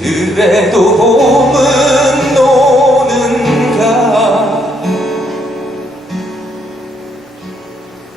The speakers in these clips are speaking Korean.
빼앗기더라도 봄은 오는가?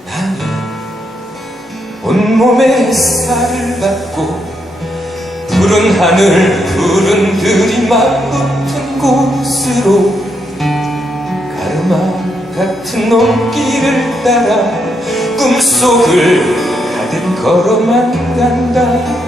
나는 온몸에 햇살을 받고 푸른 하늘 푸른 들이 맞붙은 곳으로 가르마 같은 눈길을 따라 꿈속을 가득 걸어만 간다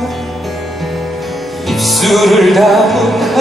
입술을 담은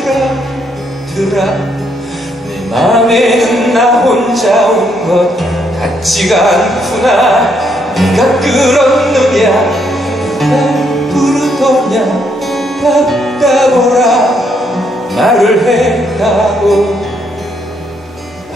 하늘아들아 내 맘에는 나 혼자 온 것 같지가 않구나. 네가 끌었느냐 날 부르더냐. 답답하라. 말을 했다고.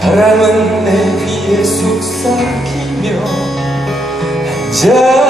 바람은 내 귀에 속삭이며 한자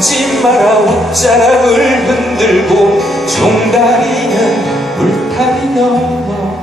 섰지 마라. 옷자락을 흔들고 종다리는 울타리 넘어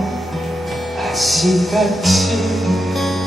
아시같이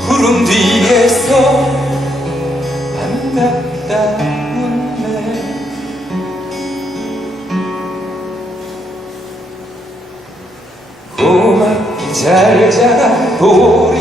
구름 뒤에서 반갑다. 웃네. 고맙게 잘 자란 보리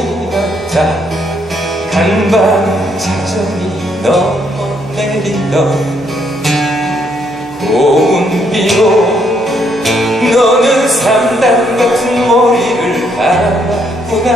삼단 같은 머리를 감았구나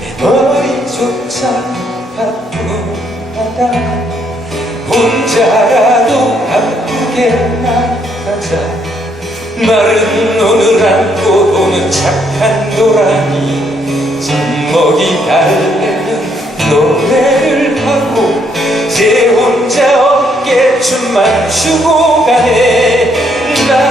내 머리조차 아프하다 혼자라도 바쁘게 나가자. 마른 눈을 안고 도는 착한 젖먹이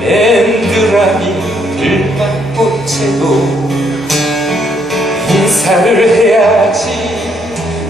맨드라미 들만 꽃에도 인사를 해야지.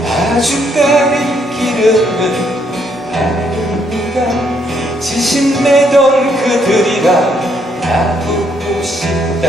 아주까지 기름은 아닌가 지신내던 그들이라 나보고 싶다.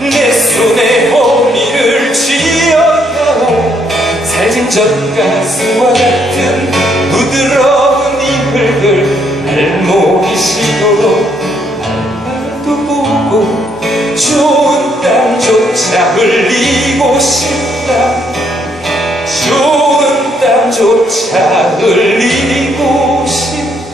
내 손에 호미를 쥐어다오 살진 젖 가슴과 같은 부드러운 이불들 발목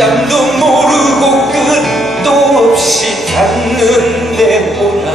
짬도 모르고 끝도 없이 닿는 내 모나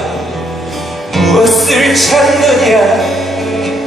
무엇을 찾느냐?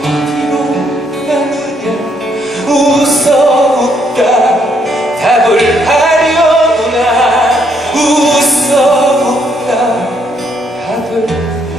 어디로 가느냐? 웃어 웃다 답을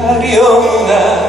하려구나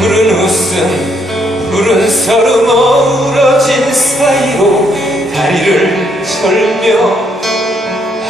푸른 웃음 푸른 서름 어우러진 사이로 다리를 절며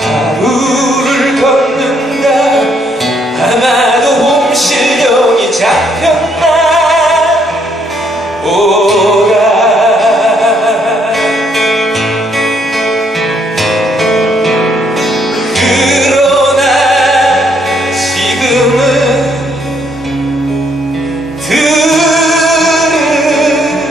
하루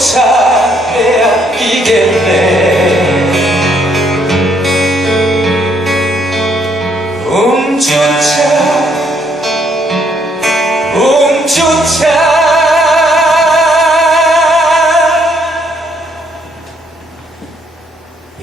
차 빼앗기겠네 봄조차 봄조차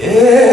Yeah.